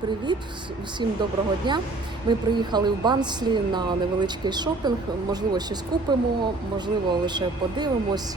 Привіт, всім доброго дня. Ми приїхали в Банслі на невеличкий шопінг. Можливо, щось купимо, можливо, лише подивимось.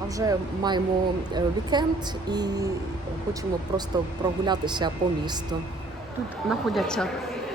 А вже маємо е, вікенд і хочемо просто прогулятися по місту. Тут знаходяться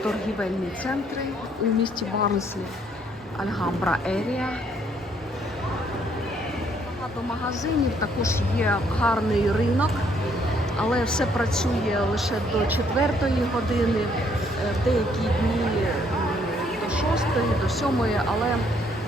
торгівельні центри у місті Барнслі, Альгамбра Ерія. Багато магазинів, також є гарний ринок але все працює лише до 4 години, е, деякі дні до 6, до 7, але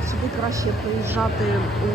сюди краще приїжджати у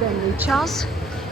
денний час.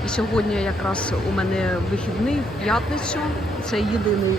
І сьогодні якраз у мене вихідний в п'ятницю. Це єдиний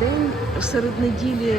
день серед неділі,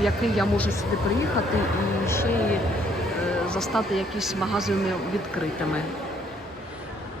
в який я можу сюди приїхати і ще й е, застати якісь магазини відкритими.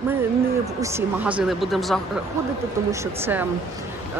Ми не в усі магазини будемо заходити, тому що це е,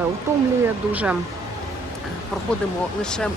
втомлює дуже. Проходимо лише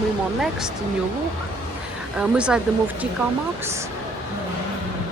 мимо Next, New Look. Е, Ми зайдемо в TK Maxx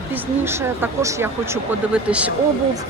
пізніше. Також я хочу подивитись обув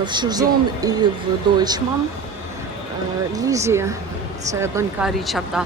е, в Шузон і в. Е, Лізі, це донька Річарда,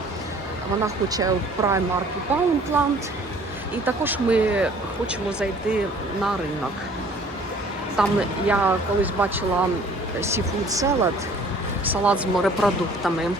вона хоче в Primark і Poundland. І також ми хочемо зайти на ринок. Там я колись бачила seafood salad, салат з морепродуктами.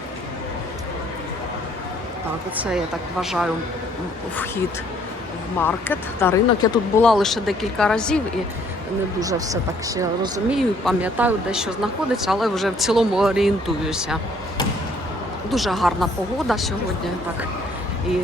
Так, це я так вважаю вхід в маркет та ринок. Я тут була лише декілька разів і не дуже все так розумію, пам'ятаю, де що знаходиться, але вже в цілому орієнтуюся. Дуже гарна погода сьогодні, так. І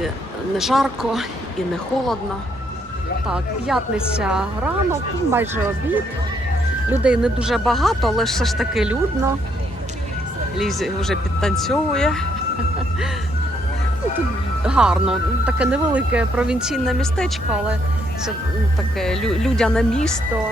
не жарко, і не холодно. Так, п'ятниця ранок, майже обід. Людей не дуже багато, але все ж таки людно. Лізі вже підтанцьовує. Ну, Тут гарно, таке невелике провінційне містечко, але це таке лю- людяне місто,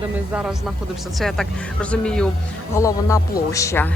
де ми зараз знаходимося. Це я так розумію, головна площа.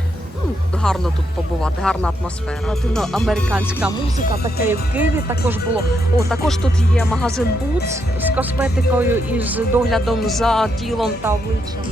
Ну, Гарно тут побувати, гарна атмосфера. Латиноамериканська музика, таке і в Києві також було. О, також тут є магазин Boots з косметикою і з доглядом за тілом та обличчям.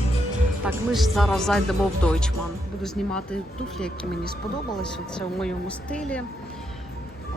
Так, ми ж зараз зайдемо в Deutschmann. Буду знімати туфлі, які мені сподобались. Це в моєму стилі,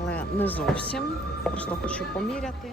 але не зовсім. Просто хочу поміряти.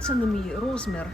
Це не мій розмір,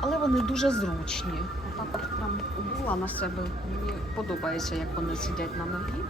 але вони дуже зручні. Отак от прям обула на себе. Мені подобається, як вони сидять на ногі,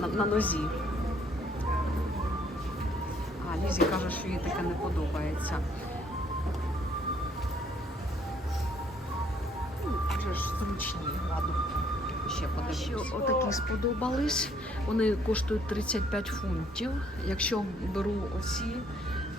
на, на нозі. А Лізі каже, що їй таке не подобається. Ну, Вже ж зручні, ладно. Ще подивимось. Отакі сподобались. Вони коштують 35 фунтів. Якщо беру оці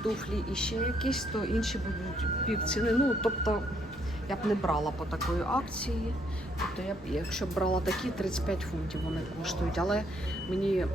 туфлі і ще якісь, то інші будуть півціни. Ну, тобто я б не брала по такої акції. Тобто я б, якщо б брала такі, 35 фунтів вони коштують, але мені е,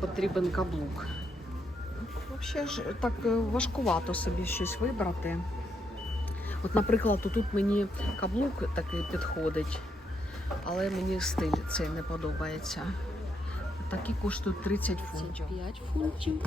потрібен каблук. Взагалі ж так е, важкувато собі щось вибрати. От, наприклад, тут мені каблук такий підходить, але мені стиль цей не подобається. Такі коштують 30 фунтів. 5 фунтів.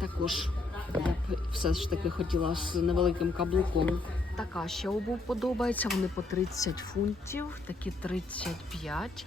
Також я б все ж таки хотіла з невеликим каблуком. Така ще обув подобається. Вони по 30 фунтів, такі 35.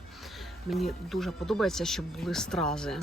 Мені дуже подобається, щоб були стрази.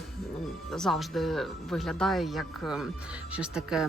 Завжди виглядає як е, щось таке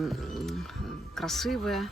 красиве,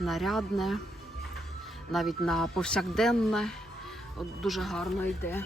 нарядне, навіть на повсякденне. От дуже гарно йде.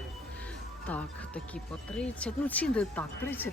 Так, такі по 30. Ну, ціни так, 30-35,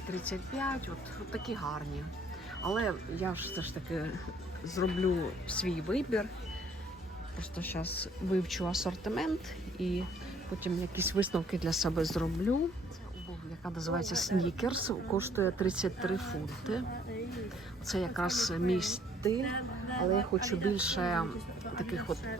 от, от такі гарні. Але я ж все ж таки зроблю свій вибір. Просто зараз вивчу асортимент і потім якісь висновки для себе зроблю. Це яка називається Sneakers, коштує 33 фунти. Це якраз мій стиль, але я хочу більше таких от е,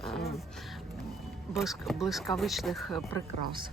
блискавичних прикрас.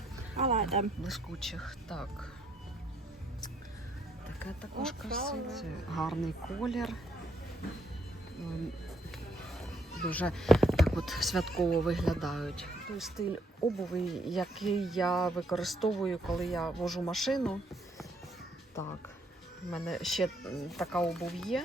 Блискучих, так. Таке також красиве. Це гарний колір. Ем, Дуже так от святково виглядають. Той стиль обуви, який я використовую, коли я вожу машину. Так, в мене ще така обув є.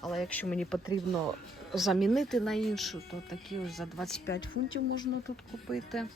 Але якщо мені потрібно замінити на іншу, то такі ось за 25 фунтів можна тут купити.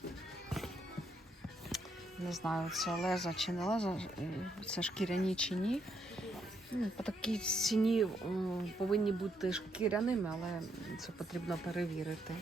Не знаю, це леза чи не леза, е, це шкіряні чи ні. Ну, По такій ціні повинні бути шкіряними, але це потрібно перевірити.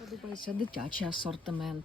Подобається дитячий асортимент.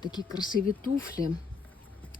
Такі красиві туфлі.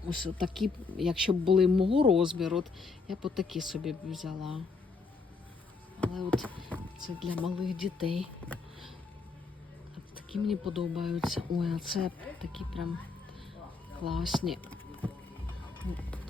Ось такі, якщо б були мого розміру, от я б отакі собі б взяла. Але от це для малих дітей. Такі мені подобаються. Ой, а це такі прям класні.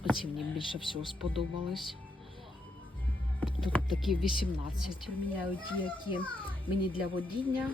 Оці мені більше всього сподобались. Тут такі 18. Міняють ті, які мені для водіння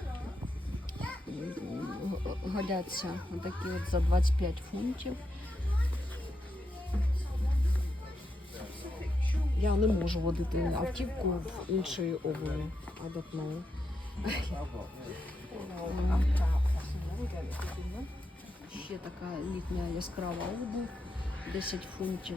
годяться. Такі от за 25 фунтів. Я не можу водити автівку в іншої обуві. Don't know. Ще така літня яскрава обув, 10 фунтів.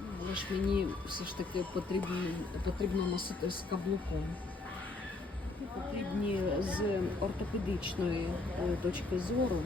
Ну, Але ж мені все ж таки потрібно, потрібно носити з каблуком. Потрібні з ортопедичної е, точки зору,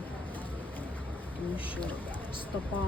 тому що стопа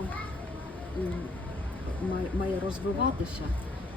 має- розвиватися,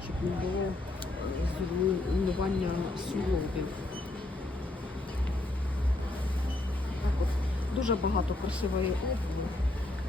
щоб не було е, зруйнування суглобів. Дуже багато красивої обуви,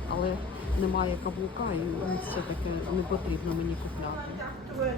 але немає каблука і це таке не потрібно мені купляти.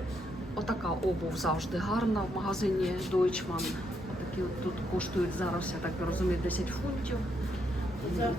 Отака обув завжди гарна в магазині Deutschmann. Такі тут коштують зараз, я так розумію, 10 фунтів.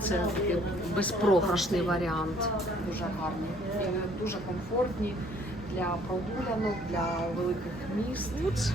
Це такий безпрограшний варіант. Дуже гарний. І дуже комфортні для прогулянок, для великих міст. Луц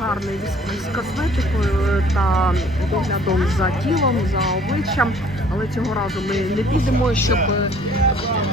гарний з- з косметикою та доглядом за тілом, за обличчям. Але цього разу ми не підемо, щоб е,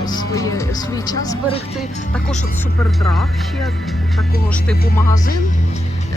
своє, свій час зберегти. Також от супердраг ще такого ж типу магазин.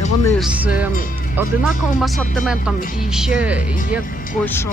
Вони з е, одинаковим асортиментом і ще є кое-що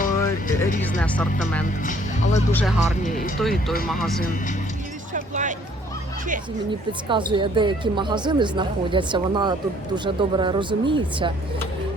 різний асортимент, але дуже гарні і той, і той магазин. Мені підказує, де які магазини знаходяться. Вона тут дуже добре розуміється.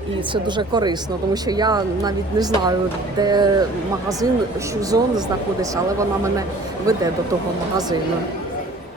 І це дуже корисно, тому що я навіть не знаю, де магазин Шузон знаходиться, але вона мене веде до того магазину.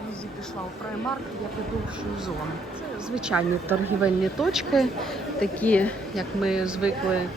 Лізі пішла у праймарк, я піду в Шузон. Це звичайні торгівельні точки, такі, як ми звикли е,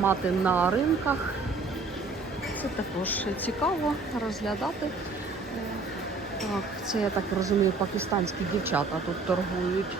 мати на ринках. Це також цікаво розглядати. Е, Так, це я так розумію, пакистанські дівчата тут торгують.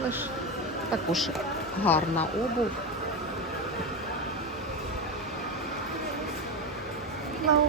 Але ж також гарна обув. Hello.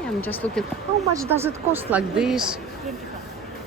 Yeah, I'm just looking. How much does it cost like this?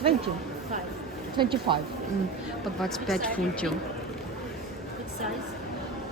20. 25. М, По 25 фунтів. What size?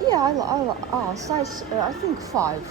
Yeah, I, I, ah, size, uh, I think 5.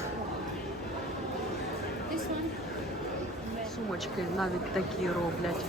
This one? Сумочки навіть такі роблять.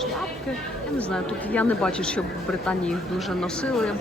Шляпки. Я не знаю, тут я не бачу, щоб в Британії їх дуже носили,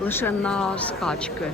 лише на скачки.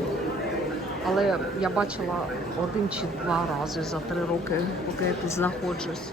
Але я бачила один чи два рази за три роки, поки я тут знаходжусь.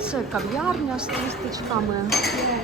Це кав'ярня з листочками.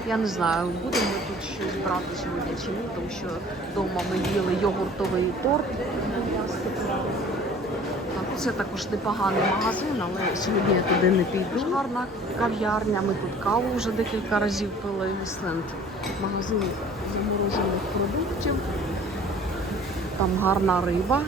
Я не знаю, будемо ми тут щось брати сьогодні чи ні, тому що вдома ми їли йогуртовий торт. Це також непоганий магазин, але сьогодні я туди не піду. Гарна кав'ярня. Ми тут каву вже декілька разів пили. Сленд. Магазин заморожених продуктів. Там гарна риба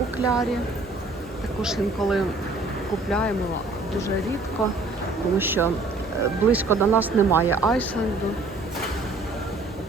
у клярі. Також інколи купляємо дуже рідко, тому що е, близько до нас немає Айсленду.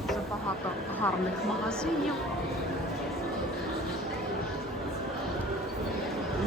Це багато гарних магазинів.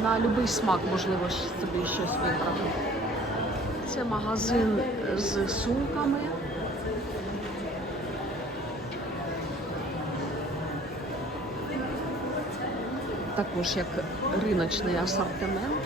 На будь-який смак можливо собі щось вибрати. Це магазин з сумками. Також як риночний асортимент.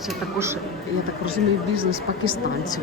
Це також, я так розумію, бізнес пакистанців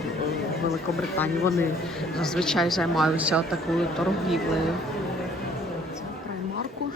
в Великобританії. Вони зазвичай займаються такою торгівлею. Це праймарку.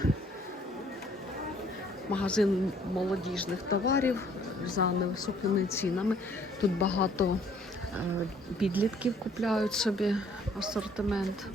Магазин молодіжних товарів за невисокими цінами. Тут багато е, підлітків купляють собі асортимент.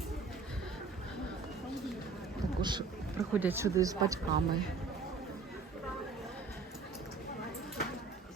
також приходять сюди з батьками.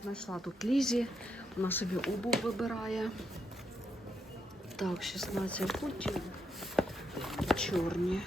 Знайшла тут Лізі, вона собі обув вибирає. Так, 16 фунтів. Чорні.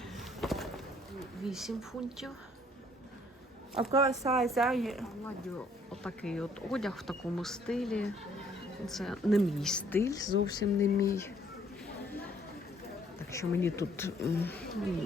8 фунтів. I've got a size out you. Ладю отакий от одяг в такому стилі. Це не мій стиль, зовсім не мій. Так що мені тут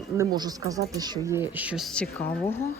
не можу сказати, що є щось цікавого.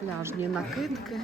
Пляжні накидки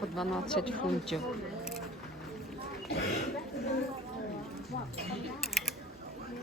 по 12 фунтів.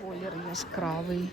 Колір яскравий.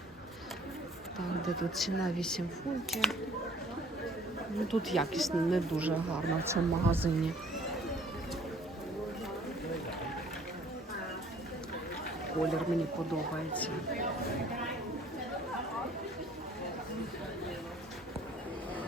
Так, де тут ціна 8 фунтів. Ну, тут якість не дуже гарна в цьому магазині. Колір мені подобається.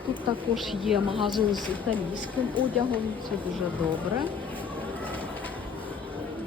Тут також є магазин з італійським одягом, це дуже добре.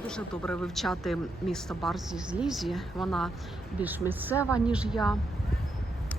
Дуже добре вивчати місто Барзі з Лізі. Вона більш місцева, ніж я.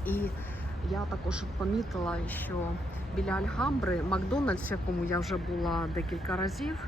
І я також помітила, що біля Альгамбри Макдональдс, якому я вже була декілька разів,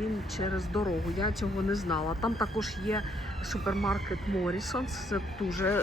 він через дорогу. Я цього не знала. Там також є супермаркет Морісонс. Це дуже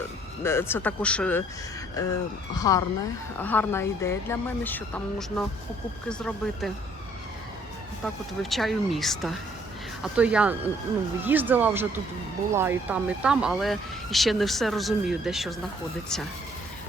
це також е, е, гарне, гарна ідея для мене, що там можна покупки зробити. Так от вивчаю місто. А то я ну, їздила вже тут, була і там, і там, але ще не все розумію, де що знаходиться.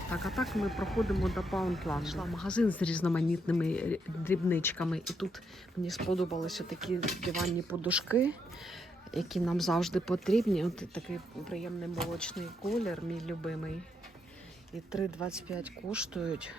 Так, а так ми проходимо до Паундланду. Йшла магазин з різноманітними е, дрібничками. І тут мені сподобалися такі диванні подушки, які нам завжди потрібні. От такий приємний молочний колір, мій любимий. І 3,25 коштують.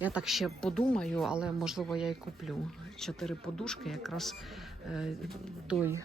Я так ще подумаю, але можливо я і куплю. Чотири подушки, якраз е, той.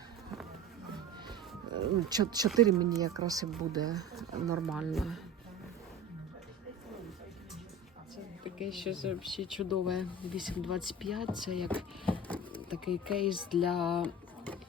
е, Чотири мені якраз і буде нормально. Таке щось взагалі чудове. 8,25. Це як такий кейс для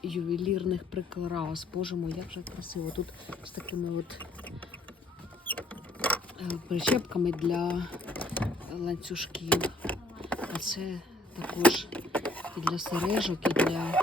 ювелірних прикрас. Боже мой, як же красиво. Тут з такими от е, причепками для ланцюжків. А це також і для сережок, і для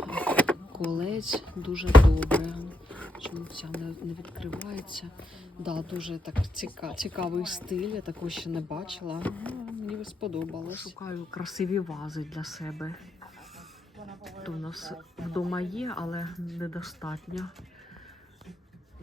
колець дуже добре. Чому ця не, відкривається? Да, дуже так ціка, цікавий стиль, я такого ще не бачила. Ну, сподобалось. Шукаю красиві вази для себе. То в нас вдома є, але недостатньо.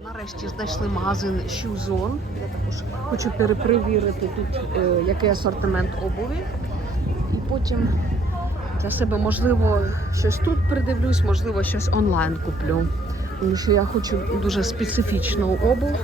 Нарешті знайшли магазин Shoe Zone. Я також хочу перепровірити тут, е, який асортимент обуві. І потім для себе, можливо, щось тут придивлюсь, можливо, щось онлайн куплю. Тому що я хочу дуже специфічну обув,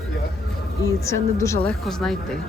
і це не дуже легко знайти.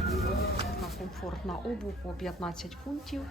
Комфортна обув по 15 фунтів.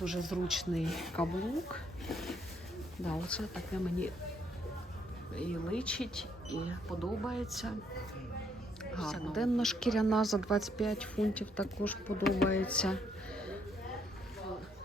Дуже зручний каблук. Да, оце таке мені і личить, і подобається. Гарно. Денна шкіряна за 25 фунтів також подобається.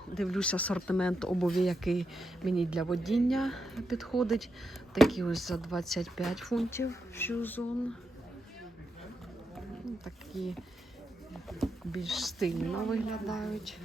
Дивлюся асортимент обуві, який мені для водіння підходить. Такі ось за 25 фунтів шузон. Такі більш стильно виглядають.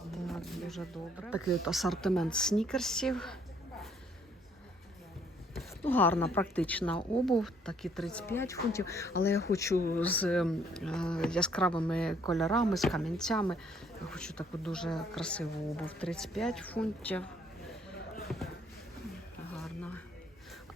Так, дуже добре. Такий от асортимент снікерсів. Ну, гарна, практична обув, такі 35 фунтів. Але я хочу з е, яскравими кольорами, з камінцями. Я хочу таку дуже красиву обув. 35 фунтів. Гарно.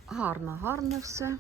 Гарно, гарне все.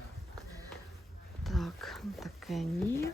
Так, таке ні.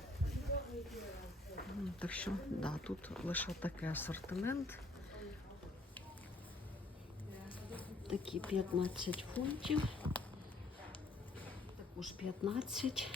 Ну, Так що, да, тут лише такий асортимент. Такі 15 фунтів. Також 15.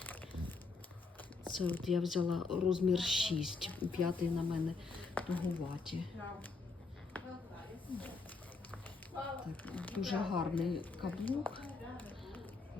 Це от я взяла розмір 6. П'ятий на мене тугуваті. Так, дуже гарний каблук.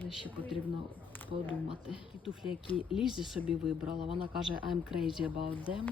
Але ще потрібно подумати. І туфлі, які Лізі собі вибрала, вона каже I'm crazy about them,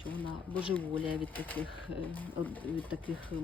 що вона божеволіє від таких, е, від таких, е,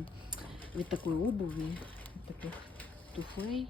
від такої обуві, від таких туфлей.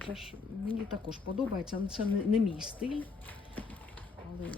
вже ж мені також подобається. Ну, Це не, не мій стиль, але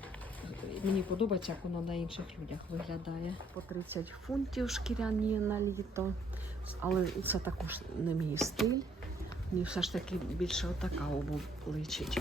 мені подобається, як воно на інших людях виглядає. По 30 фунтів шкіряні на літо. Але це також не мій стиль. Мені все ж таки більше отака обув личить.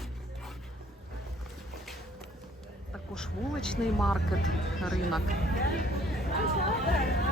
Також вуличний маркет, ринок.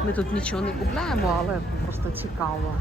Ми тут нічого не купляємо, але просто цікаво.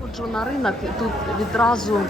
Ходжу на ринок і тут відразу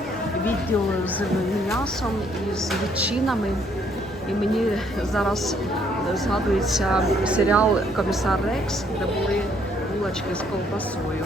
відділ з м'ясом і з відчинами. І мені зараз згадується серіал Комісар Рекс, де були булочки з ковбасою.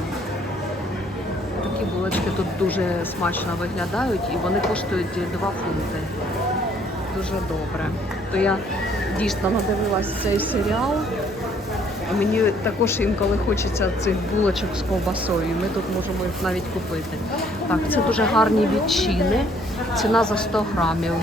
Булочки тут дуже смачно виглядають і вони коштують 2 фунти. Дуже добре. То я дійсно надивилась цей серіал. А мені також інколи хочеться цих булочок з ковбасою. Ми тут можемо їх навіть купити. Так, це дуже гарні відчини. Ціна за 100 грамів.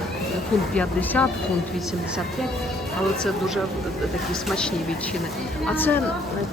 Фунт 50, фунт 85, але це дуже такі смачні відчини. А це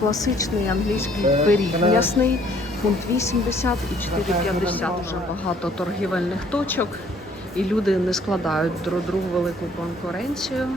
класичний англійський пиріг м'ясний, фунт 80 і 4,50. Дуже багато торгівельних точок, і люди не складають друг другу велику конкуренцію.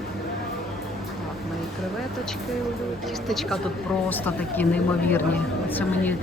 Так, мої креветочки. Тістечка тут просто такі неймовірні. Це мені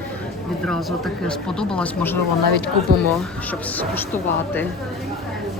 відразу таке сподобалось. Можливо, навіть купимо, щоб скуштувати.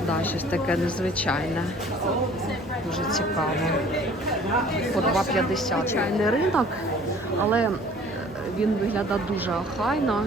Да, щось таке незвичайне. Дуже цікаво. По 2,50. Чайний ринок, але він виглядає дуже охайно.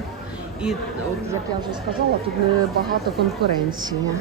І от, як я вже сказала, тут не багато конкуренції.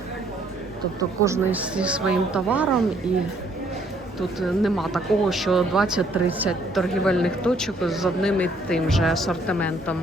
Тобто кожен зі своїм товаром і тут нема такого, що 20-30 торгівельних точок з одним і тим же асортиментом.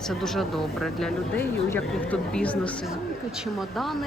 Це дуже добре для людей, у яких тут бізнеси. Чемодани.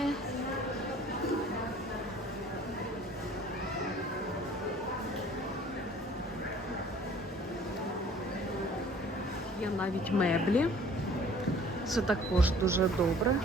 Навіть меблі. Це також дуже добре.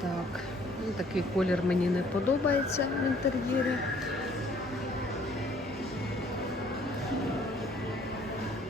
Так, ну, такий колір мені не подобається в інтер'єрі.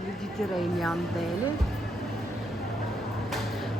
Mediterranean Deli.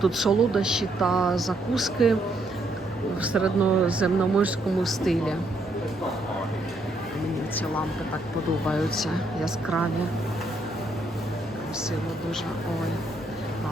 Тут солодощі та закуски в середньоземноморському стилі. Мені ці лампи так подобаються, яскраві. Красиво дуже. Ой.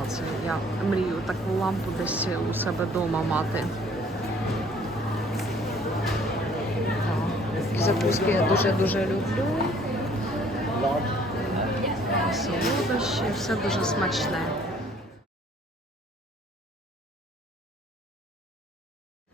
Це я мрію таку лампу десь у себе вдома мати. Закуски я дуже-дуже люблю. Солодощі, все дуже смачне.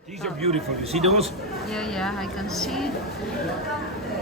These are beautiful. You see those? Yeah, yeah, I can see.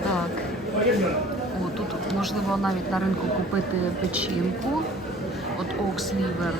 Так. Можливо навіть на ринку купити печінку. От Liver.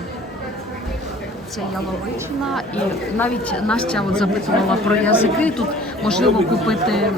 Це яловичина. І навіть Настя от запитувала про язики. Тут можливо купити е,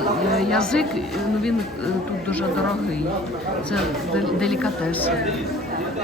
язик, ну він е, тут дуже дорогий. Це делікатес.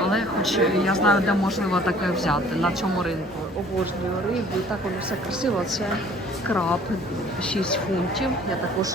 Але хоч я знаю, де можливо таке взяти на цьому ринку. Обожнюю рибу, і так воно все красиво. Це краб 6 фунтів. Я також,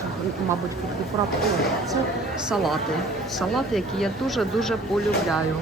мабуть, куплю краб. Це салати. Салати, які я дуже-дуже полюбляю.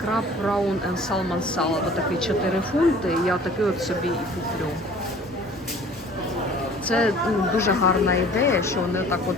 Краб Браун and Salmon Salad. Отакий 4 фунти. Я такий от собі і куплю. Це ну, дуже гарна ідея, що вони так от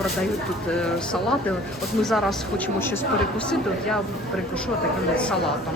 продають тут е, салати. От ми зараз хочемо щось перекусити. Я перекушу таким от салатом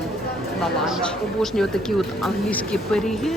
на ланч. Обожнюю такі от англійські пиріги.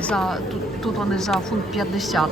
За тут, тут вони за фунт 50.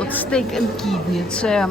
От стейк and кідні це е,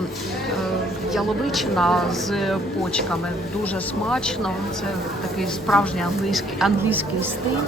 яловичина з почками. Дуже смачно. Це такий справжній англійський, англійський стиль.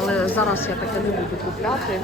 Але зараз я таке не буду купляти.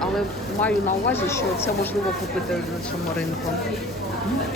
Але маю на увазі, що це можливо купити на цьому ринку.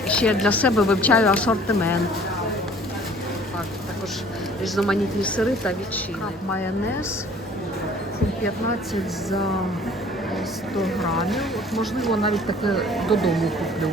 Ще для себе вивчаю асортимент. Так, також різноманітні сири та відчини. Майонез. 15 за 100 грамів. От, можливо, навіть таке додому куплю.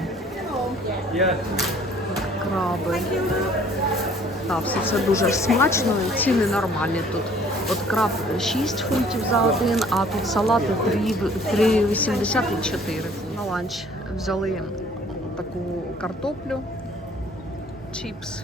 Краби. Так, все це дуже смачно і ціни нормальні тут. От краб 6 фунтів за один, а тут салати 3,80 і 4. На ланч взяли таку картоплю, чіпс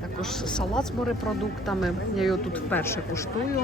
Також салат з морепродуктами. Я його тут вперше куштую.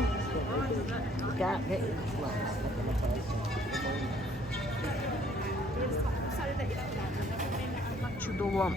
Чудово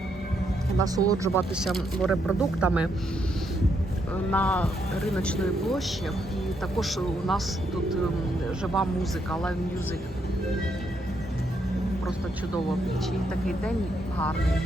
насолоджуватися морепродуктами на риночної площі. І також у нас тут ем, жива музика, live music. Просто чудово. Чи такий день гарний.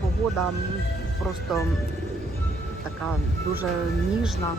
Погода просто така дуже ніжна,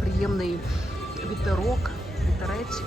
приємний вітерок, вітерець.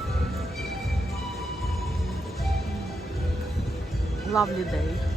Lovely day.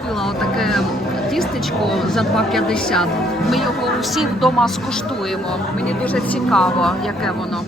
Купила отаке тістечко за 2,50. Ми його усі вдома скуштуємо. Мені дуже цікаво, яке воно.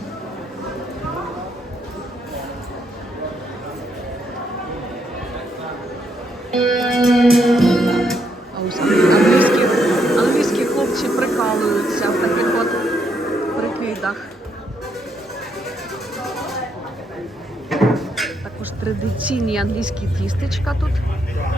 Традиційні англійські тістечка тут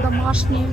домашні.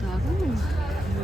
Так, ну,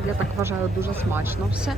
я так вважаю, дуже смачно все.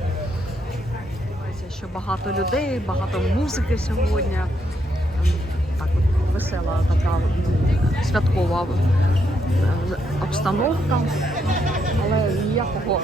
Що багато людей, багато музики сьогодні. Так от весела така святкова е, обстановка. Але ніякого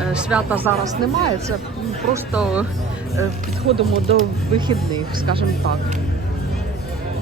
е, свята зараз немає. Це просто підходимо до вихідних, скажімо так.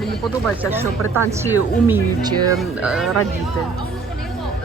Мені подобається, що британці вміють е, е, радіти.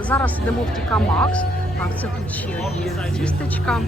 Зараз йдемо в Тіка Макс. Так, це тут ще є тістечка.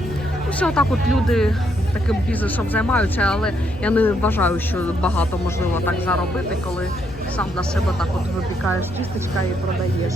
Ну, Все отак от люди таким бізнесом займаються, але я не вважаю, що багато можливо так заробити, коли сам на себе так от випікаєш тістечка і продаєш.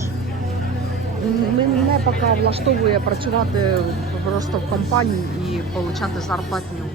Мене поки влаштовує працювати просто в компанії і отримати зарплатню.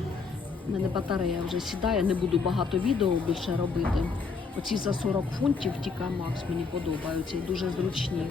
У мене батарея вже сідає, не буду багато відео більше робити. Оці за 40 фунтів Тіка Макс мені подобаються і дуже зручні.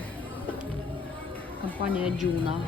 Компанія Дюна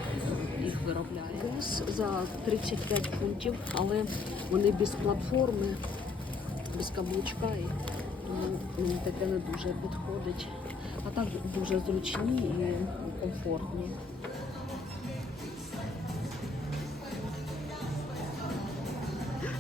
їх виробляє. Гес за 35 фунтів, але вони без платформи, без каблучка. І тому мені таке не дуже підходить. А так дуже зручні і комфортні.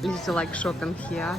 Lizzy like shopping here.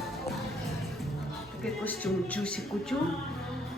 Такий костюм Juicy Couture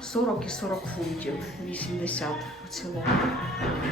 40 і 40 фунтів, 80 в цілому.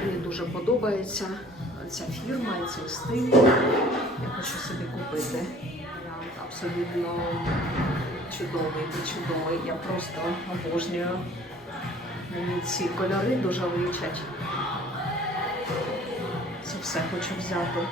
Мені дуже подобається ця фірма і цей стиль. Я хочу собі купити. Абсолютно чудовий, чудовий. Я просто обожнюю. Мені ці кольори дуже личать. Це все хочу взяти.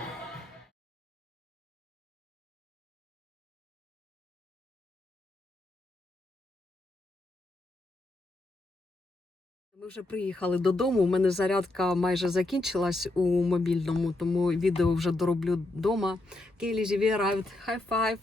Ми вже приїхали додому. У мене зарядка майже закінчилась у мобільному, тому відео вже дороблю вдома. Кейлі живі arrived. High five.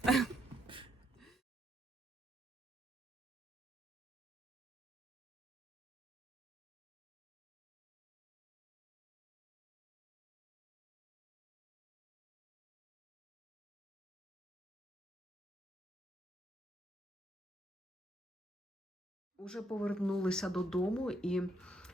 Уже повернулися додому, і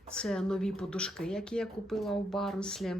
це нові подушки, які я купила у Барнслі.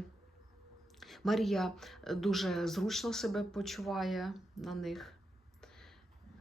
Марія дуже зручно себе почуває на них.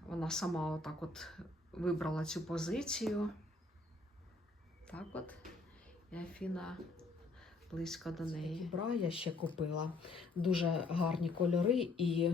Вона сама отак от вибрала цю позицію. Так от. І Афіна близько до неї. Бра я ще купила. Дуже гарні кольори, і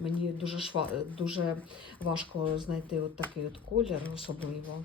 мені дуже, шва... дуже важко знайти от такий от колір особливо.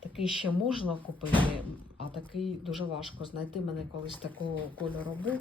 Такий ще можна купити, а такий дуже важко знайти. Мене колись такого кольору був.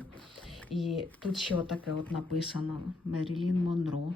І тут ще отаке от написано Мерілін Монро.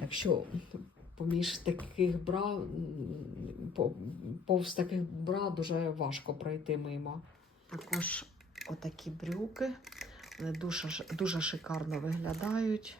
Так що поміж таких бра, повз таких бра дуже важко пройти мимо. Також отакі брюки. Вони дуже, дуже шикарно виглядають.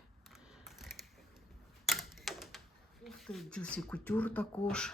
Juicy Couture також.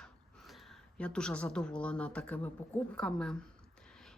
Я дуже задоволена такими покупками.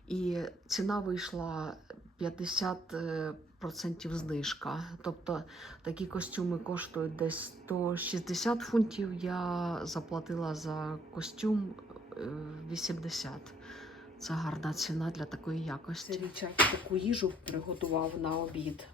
І ціна вийшла 50 е, процентів знижка. Тобто такі костюми коштують десь 160 фунтів. Я заплатила за костюм е, 80. Це гарна ціна для такої якості. Річард таку їжу приготував на обід.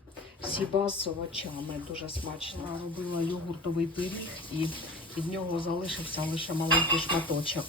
Сіба з овочами, дуже смачно. Робила йогуртовий пиріг і від нього залишився лише маленький шматочок.